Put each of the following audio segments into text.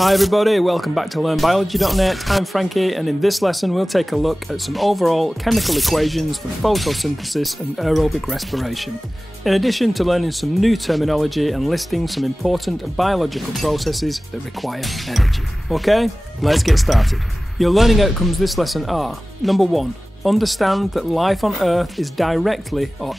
Hi everybody, welcome back to LearnBiology.net. I'm Frankie and in this lesson we'll take a look at some overall chemical equations for photosynthesis and aerobic respiration, in addition to learning some new terminology and listing some important biological processes that require energy. Okay, let's get started. Your learning outcomes this lesson are Number 1. Understand that life on Earth is directly or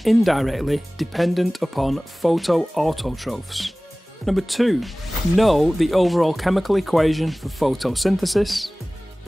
indirectly dependent upon photoautotrophs. Number two, know the overall chemical equation for photosynthesis.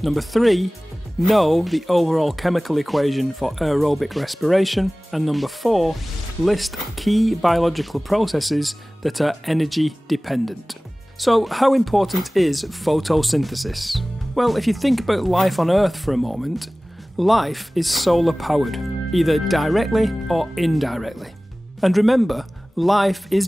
Number three, know the overall chemical equation for aerobic respiration. And number four, list key biological processes that are energy dependent. So, how important is photosynthesis? Well, if you think about life on Earth for a moment, life is solar powered, either directly or indirectly. And remember, life is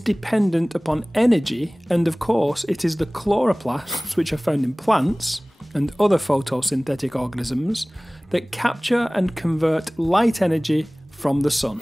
dependent upon energy, and of course, it is the chloroplasts, which are found in plants and other photosynthetic organisms, that capture and convert light energy from the sun.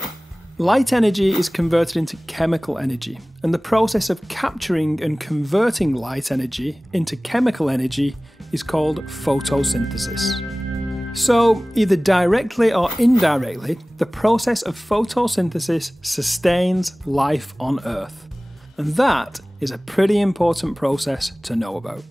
Light energy is converted into chemical energy, and the process of capturing and converting light energy into chemical energy is called photosynthesis. So, either directly or indirectly, the process of photosynthesis sustains life on Earth. And that is a pretty important process to know about.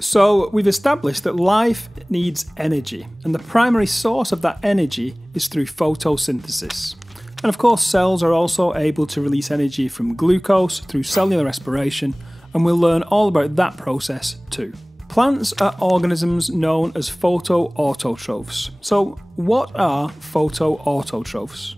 So, we've established that life needs energy, and the primary source of that energy is through photosynthesis. And of course, cells are also able to release energy from glucose through cellular respiration, and we'll learn all about that process too. Plants are organisms known as photoautotrophs. So, what are photoautotrophs?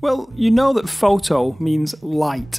Well, you know that photo means light,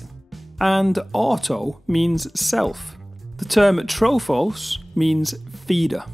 and auto means self. The term trophos means feeder.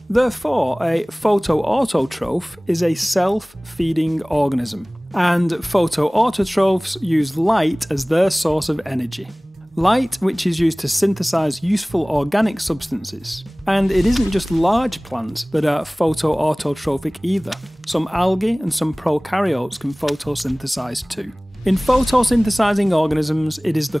Therefore, a photoautotroph is a self feeding organism, and photoautotrophs use light as their source of energy light which is used to synthesize useful organic substances. And it isn't just large plants that are photoautotrophic either. Some algae and some prokaryotes can photosynthesize too. In photosynthesizing organisms, it is the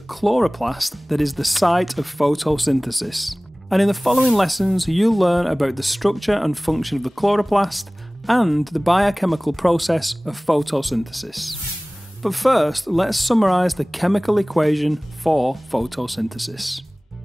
chloroplast that is the site of photosynthesis. And in the following lessons, you'll learn about the structure and function of the chloroplast and the biochemical process of photosynthesis. But first, let's summarise the chemical equation for photosynthesis.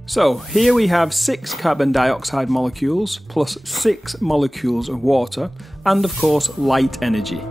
So here we have six carbon dioxide molecules plus six molecules of water and of course light energy.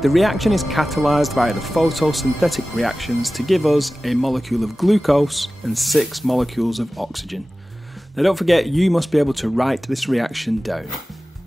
The reaction is catalysed by the photosynthetic reactions to give us a molecule of glucose and six molecules of oxygen. Now don't forget you must be able to write this reaction down.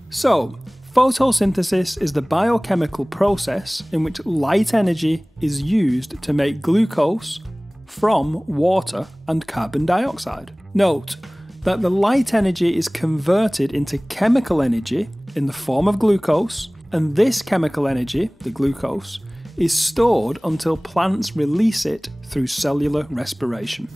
So Photosynthesis is the biochemical process in which light energy is used to make glucose from water and carbon dioxide. Note that the light energy is converted into chemical energy in the form of glucose, and this chemical energy, the glucose, is stored until plants release it through cellular respiration.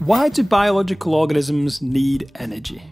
Why do biological organisms need energy?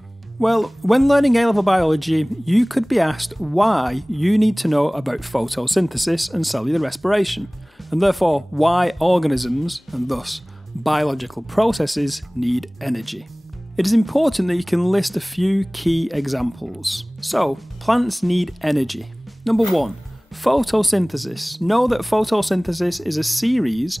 Well, when learning A level biology, you could be asked why you need to know about photosynthesis and cellular respiration, and therefore why organisms, and thus biological processes, need energy. It is important that you can list a few key examples. So, plants need energy. Number one, photosynthesis. Know that photosynthesis is a series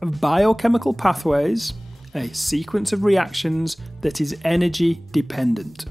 of biochemical pathways, a sequence of reactions that is energy dependent.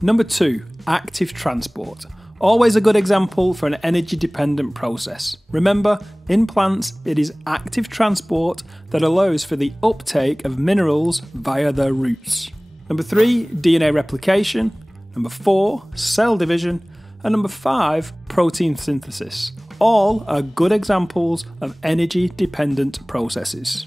Number two, active transport. Always a good example for an energy dependent process. Remember, in plants, it is active transport that allows for the uptake of minerals via their roots. Number three, DNA replication. Number four, cell division. And number five, protein synthesis. All are good examples of energy dependent processes.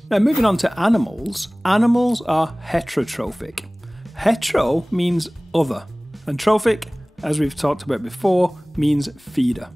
Now, moving on to animals, animals are heterotrophic. Hetero means other, and trophic, as we've talked about before, means feeder.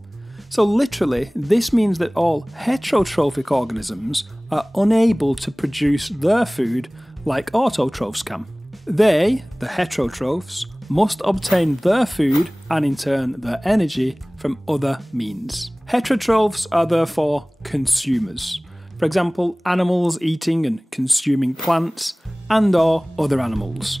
So, literally, this means that all heterotrophic organisms are unable to produce their food like autotrophs can. They, the heterotrophs, must obtain their food and in turn their energy from other means. Heterotrophs are therefore consumers. For example, animals eating and consuming plants and or other animals.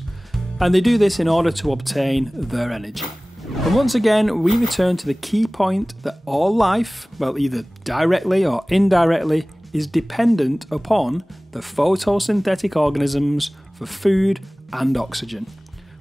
And they do this in order to obtain their energy. And once again, we return to the key point that all life, well, either directly or indirectly, is dependent upon the photosynthetic organisms for food and oxygen,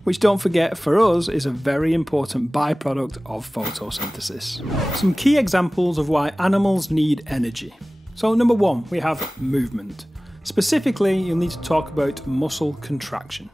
which don't forget for us is a very important byproduct of photosynthesis. Some key examples of why animals need energy. So, number one, we have movement. Specifically, you'll need to talk about muscle contraction.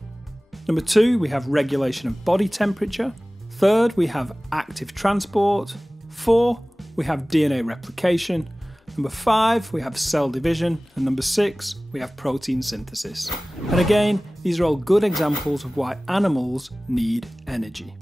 Number two, we have regulation of body temperature. Third, we have active transport. Four, we have DNA replication. Number five, we have cell division. And number six, we have protein synthesis. And again, these are all good examples of why animals need energy.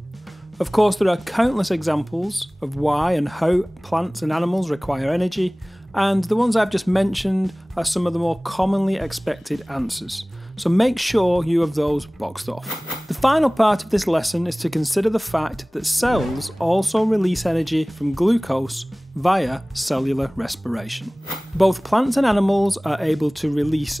Of course, there are countless examples of why and how plants and animals require energy, and the ones I've just mentioned are some of the more commonly expected answers. So make sure you have those boxed off. The final part of this lesson is to consider the fact that cells also release energy from glucose via cellular respiration. Both plants and animals are able to release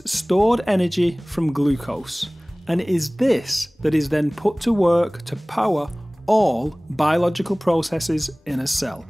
stored energy from glucose, and it is this that is then put to work to power all biological processes in a cell.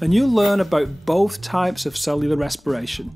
And you'll learn about both types of cellular respiration.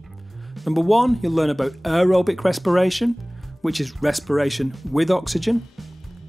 Number one, you'll learn about aerobic respiration, which is respiration with oxygen.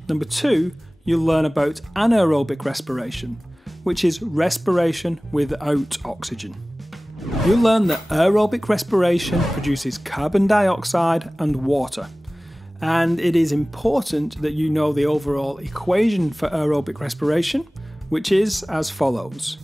Number two, you'll learn about anaerobic respiration, which is respiration without oxygen. You'll learn that aerobic respiration produces carbon dioxide and water. And it is important that you know the overall equation for aerobic respiration, which is as follows.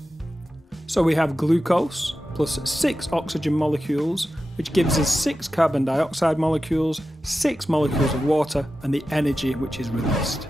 So we have glucose plus 6 oxygen molecules, which gives us 6 carbon dioxide molecules, 6 molecules of water, and the energy which is released.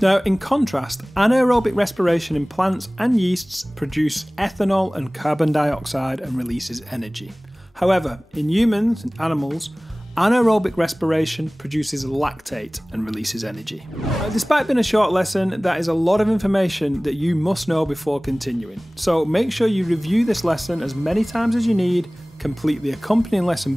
Now, in contrast, anaerobic respiration in plants and yeasts produce ethanol and carbon dioxide and releases energy. However, in humans and animals, Anaerobic respiration produces lactate and releases energy. Uh, despite being a short lesson, that is a lot of information that you must know before continuing. So make sure you review this lesson as many times as you need, complete the accompanying lesson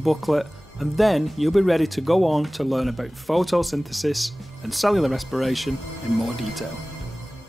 booklet, and then you'll be ready to go on to learn about photosynthesis and cellular respiration in more detail.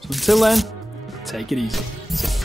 So until then, take it easy.